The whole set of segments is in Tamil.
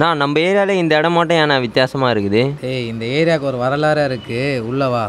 நான் நம்ம ஏரியாவில் இந்த இடம் மட்டும் ஏன்னா வித்தியாசமாக இருக்குது? ஏய் இந்த ஏரியாவுக்கு ஒரு வரலாறு இருக்கு. உள்ள வா.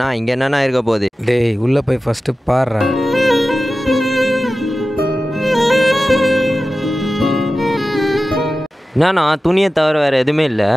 நான் இங்கே என்னென்ன இருக்க போகுது? டேய் உள்ள போய் ஃபர்ஸ்ட் பாடுறா. என்னண்ணா துணியை தவிர வேறு எதுவுமே இல்லை?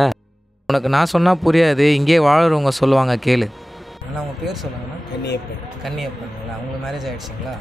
உனக்கு நான் சொன்னா புரியாது. இங்கேயே வாழறவங்க சொல்லுவாங்க கேளு. அண்ணா உங்க பேர் சொல்லுங்கண்ணா? கன்னியப்பன். கன்னியப்பன்ங்களா உங்களுக்கு மேரேஜ் ஆயிடுச்சுங்களா?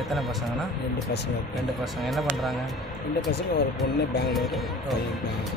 எத்தனை பசங்கண்ணா? ரெண்டு பசங்க. ரெண்டு பசங்க. என்ன பண்ணுறாங்க ரெண்டு பசங்க ஒரு பொண்ணு பெங்களூரு.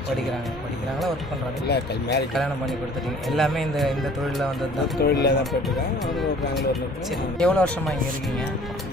படிக்கிறாங்க. படிக்கிறாங்களா? ஒர்க் பண்ணுறாங்க இல்லை கல் மேரேஜ் கல்யாணம் பண்ணி கொடுத்துட்டீங்க. எல்லாமே இந்த இந்த தொழிலில் வந்தது தான் தொழிலில் தான் போயிட்டுருக்காங்க. அவங்க பெங்களூரில் சரி எவ்வளோ வருஷமாக இங்கே இருக்கீங்க?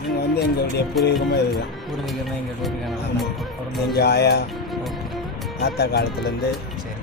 நாங்கள் வந்து எங்களுடைய பூர்வீகமாக இதுதான். பூர்வீகமாக இங்கே பூர்வீகம் எங்கள் ஆயா ஓகே. தாத்தா காலத்துலேருந்து சரி.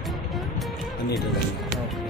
பண்ணிட்டு இருக்காங்க. ஓகே.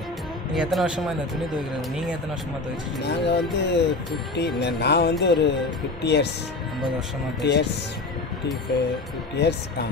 நீங்கள் எத்தனை வருஷமாக இந்த துணி துவைக்கிறது நீங்கள் எத்தனை வருஷமாக துவைச்சிட்டு நாங்கள் வந்து ஃபிஃப்டி நான் வந்து ஒரு ஃபிஃப்டி இயர்ஸ் ஐம்பது வருஷமாக fifty years fifty fifty years ஆ.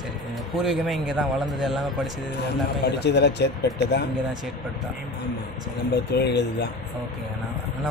சரி உங்கள் பூர்வீகமே இங்கே தான் வளர்ந்தது எல்லாமே படிச்சது எல்லாமே படித்ததெல்லாம் சேத்பட்டு தான் இங்கே தான். சேட்பட்டு தான். ஆமாம் நம்ம தொழில் இதுதான். ஓகே அண்ணா அண்ணா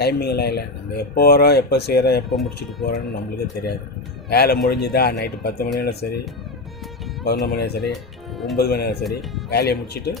டைமிங்லாம் இல்லை. நம்ம எப்போ வரோம் எப்போ செய்கிறோம் எப்போ முடிச்சுட்டு போகிறோன்னு நம்மளுக்கே தெரியாது. வேலை முடிஞ்சுதா நைட்டு பத்து மணினாலும் சரி பதினொன்று மணியும் சரி ஒம்பது மணியும் சரி வேலையை முடிச்சுட்டு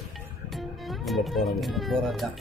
நம்ம போகிறோம் போகிறது தான்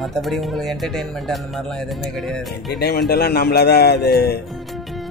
மற்றபடி உங்களுக்கு என்டர்டெயின்மெண்ட் அந்த மாதிரிலாம் எதுவுமே கிடையாது. என்டர்டைன்மெண்ட்டெல்லாம் நம்மளாக தான் அது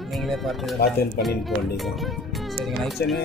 நீங்களே பார்த்து பார்த்து பண்ணிட்டு போக வேண்டியது இப்போ பிரச்சனை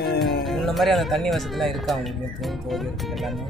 இந்த மாதிரி அந்த தண்ணி வசதிலாம் இருக்கா உங்களுக்கு? துணி துவைக்கிறதுக்கு எல்லாமே?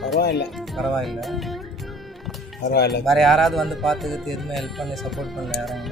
பரவாயில்ல. பரவாயில்ல. பரவாயில்ல. வேறு யாராவது வந்து பார்த்துக்கிட்டு எதுவுமே ஹெல்ப் பண்ணி சப்போர்ட் பண்ணல யாரும்?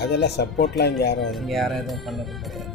அதெல்லாம் சப்போர்ட்லாம் இங்கே யாரும் இங்கே யாரும் எதுவும் பண்ணது கிடையாது.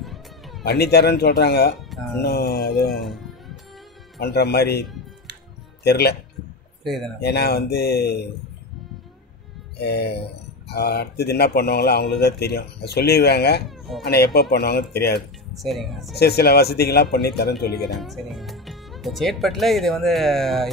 பண்ணித்தரேன்னு சொல்கிறாங்க இன்னும் எதுவும் பண்ணுற மாதிரி தெரில ஏன்னா வந்து அடுத்தது என்ன பண்ணுவாங்களோ அவங்களுக்கு தான் தெரியும். சொல்லிடுவாங்க. ஆனால் எப்போ பண்ணுவாங்கன்னு தெரியாது. சரிங்க சரி. சில வசதிகள்லாம் பண்ணி தரேன்னு சொல்லிக்கிறாங்க சரிங்க இப்போ சேட்பட்டில் இது வந்து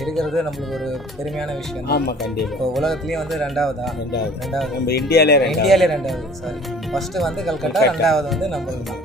இருக்கிறது நம்மளுக்கு ஒரு பெருமையான விஷயம் ஆமாம் கண்டிப்பாக இப்போ உலகத்துலேயே வந்து ரெண்டாவதா? ரெண்டாவது. ரெண்டாவது. நம்ம இந்தியாவிலே இந்தியாவிலே ரெண்டாவது சாரி ஃபர்ஸ்ட் வந்து கல்கட்டா ரெண்டாவது வந்து நம்மளுக்கு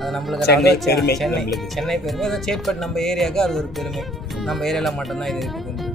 அது நம்மளுக்கு சென்னை பெருமை சென்னை. சென்னை பெருமை. அது சேட்பட் நம்ம ஏரியாவுக்கு அது ஒரு பெருமை. நம்ம ஏரியாவில் மட்டும்தான் இது இருக்குது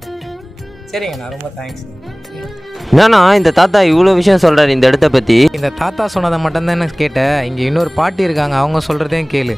சரிங்கண்ணா ரொம்ப தேங்க்ஸ் என்னண்ணா இந்த தாத்தா இவ்வளோ விஷயம் சொல்கிறாரு இந்த இடத்த பற்றி இந்த தாத்தா சொன்னதை மட்டும்தான் எனக்கு கேட்டேன். இங்கே இன்னொரு பாட்டி இருக்காங்க அவங்க சொல்கிறதையும் கேளு.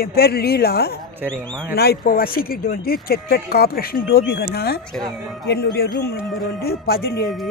என் பேர் லீலா. சரிங்கம்மா. நான் இப்போ வசிக்கிறது வந்து செட்பெட் கார்பரேஷன் டோபிகனா. சரிங்கம்மா. என்னுடைய ரூம் நம்பர் வந்து பதினேழு.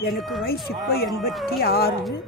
எனக்கு வயசு இப்போ எண்பத்தி ஆறு.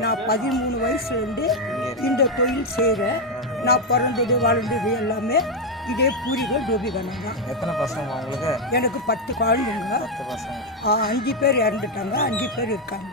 நான் பதிமூணு வயசுலேருந்து இந்த தொழில் செய்கிறேன் நான் பிறந்தது வளர்ந்தது எல்லாமே இதே பூரிகள் டோபிகனா தான் எத்தனை பசங்க உங்களுக்கு? எனக்கு பத்து குழந்தைங்க பத்து பசங்க. அஞ்சு பேர் இறந்துட்டாங்க. அஞ்சு பேர் இருக்காங்க.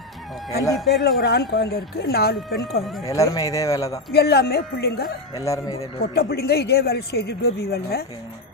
அஞ்சு பேரில் ஒரு ஆண் குழந்தை இருக்குது நாலு பெண் குழந்தை இருக்கு. எல்லாருமே இதே வேலை தான். எல்லாமே பிள்ளைங்க. எல்லாருமே இதே பொட்டை பிள்ளைங்க இதே வேலை செய்யுது டோபி வேலை.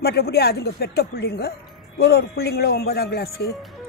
மற்றபடி அதுங்க பெற்ற பிள்ளைங்க. ஒரு ஒரு பிள்ளைங்களும் ஒன்பதாம் கிளாஸு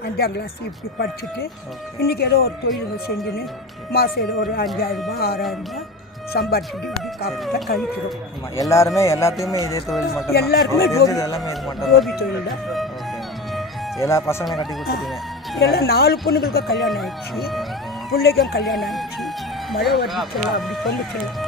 அஞ்சாம் கிளாஸ் இப்படி படிச்சுட்டு இன்றைக்கி ஏதோ ஒரு தொழில் செஞ்சுன்னு மாதம் ஏதோ ஒரு அஞ்சாயிரம் ரூபாய் ஆறாயிரம் ரூபாய் சம்பாதிச்சுட்டு காப்பீட்டை கழிக்கிறோம். ஆமாம் எல்லாருமே எல்லாத்தையுமே இதே தொழில் மட்டும் எல்லாருக்குமே தெரிஞ்சது எல்லாமே இது மட்டும் டோபி தொழில் தான். எல்லா பசங்களையும் கட்டி கொடுத்துட்டீங்க. எல்லாம் நாலு பொண்ணுங்களுக்கு கல்யாணம் ஆயிடுச்சு. பிள்ளைக்கும் கல்யாணம் ஆயிடுச்சு. மழை வந்துச்சுலாம் அப்படி சொன்னிச்சுலாம்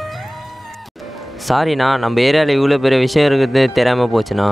சாரிண்ணா நம்ம ஏரியாவில் இவ்வளோ பெரிய விஷயம் இருக்குது தெரியாமல் போச்சுண்ணா.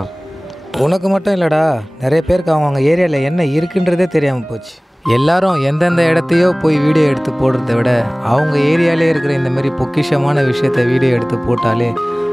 உனக்கு மட்டும் இல்லைடா நிறைய பேருக்கு அவங்க அவங்க ஏரியாவில் என்ன இருக்குன்றதே தெரியாமல் போச்சு. எல்லாரும் எந்தெந்த இடத்தையோ போய் வீடியோ எடுத்து போடுறத விட அவங்க ஏரியாலே இருக்கிற இந்த மாதிரி பொக்கிஷமான விஷயத்த வீடியோ எடுத்து போட்டாலே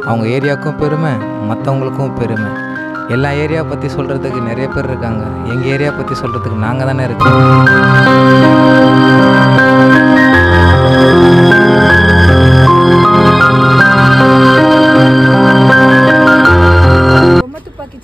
அவங்க ஏரியாவுக்கும் பெருமை மற்றவங்களுக்கும் பெருமை. எல்லா ஏரியா பற்றி சொல்கிறதுக்கு நிறைய பேர் இருக்காங்க. எங்கள் ஏரியா பற்றி சொல்கிறதுக்கு நாங்கள் தானே இருக்கோம்.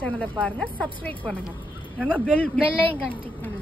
சேனலை பாருங்க சப்ஸ்கிரைப் பண்ணுங்க. நாங்கள் பெல் பெல்லையும் கண்டிப்பாக